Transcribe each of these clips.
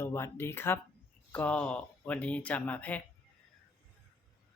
สวัสดีครับ ก็วันนี้จะมาแพ็ก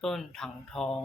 ต้นถังทอง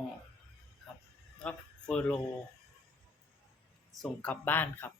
ครับแล้วก็เฟอร์โล ส่งกลับบ้านครับ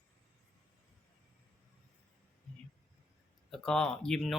แล้วก็ยิมโน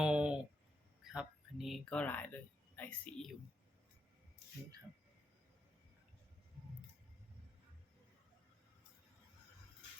ครับ อันนี้ก็หลายเลยหลายสีอยู่นี่ครับ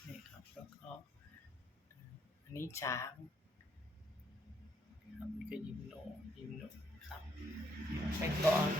นี่ครับ แล้วก็ อันนี้ช้าง ครันก็ยิมโนยิมโนครับแพ็กก่อน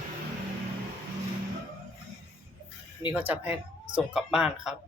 นี่ก็จะแพ็กส่งกลับบ้านครับ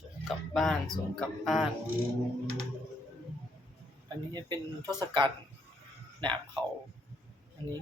ส่งกลับบ้าน ส่งกลับบ้าน อันนี้จะเป็นทศกัณฐ์หนามเขา อันนี้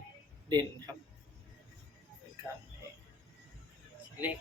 เด่นครับเป็นการเล็ก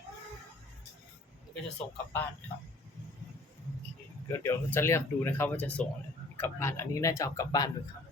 นี่ก็จะส่งกลับบ้านครับเคเดี๋ยวเดี๋ยวจะเลือกดูนะครับว่าจะส่งอะไร กลับบ้าน อันนี้น่าจะเอากลับบ้านด้วยครับ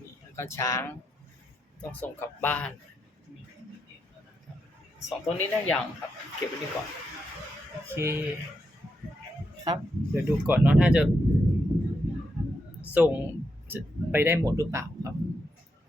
นี่แล้วก็ช้างต้องส่งกลับบ้านสองต้นนี้ได้ยังครับ เก็บไว้ดีก่อนโอเคครับเดี๋ยวดูก่อนเนาะถ้าจะส่งไปได้หมดหรือเปล่าครับ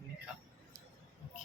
นี่ครับโอเค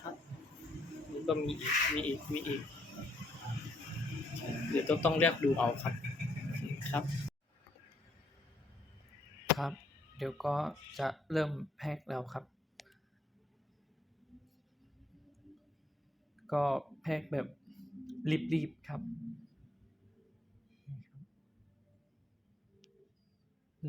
ครับนี่ก็มีอีกมีอีกมีอีกเดี๋ยวต้องต้องเลือกดูเอาครับ ครับ ครับ เดี๋ยวก็จะเริ่มแพ็คแล้วครับ ก็แพ็คแบบรีบๆครับ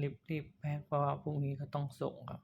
รีบรีบแพ็คเพราะว่าพรุ่งนี้ก็ต้องส่งครับ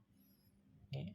นี่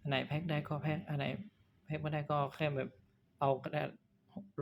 อันไหนแพ็คได้ก็แพ็คอันไหนแพ็คไม่ได้ก็แค่แบบเอากระดาษ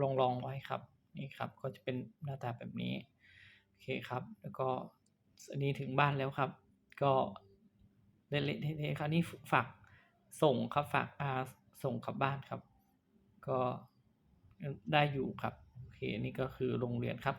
รองรองไว้ครับนี่ครับก็จะเป็นหน้าตาแบบนี้โอเคครับ แล้วก็อันนี้ถึงบ้านแล้วครับ ก็เละๆเทะๆครับนี่ฝากส่งครับฝากอาส่งกลับบ้านครับ ก็ได้อยู่ครับโอเคนี่ก็คือโรงเรียนครับ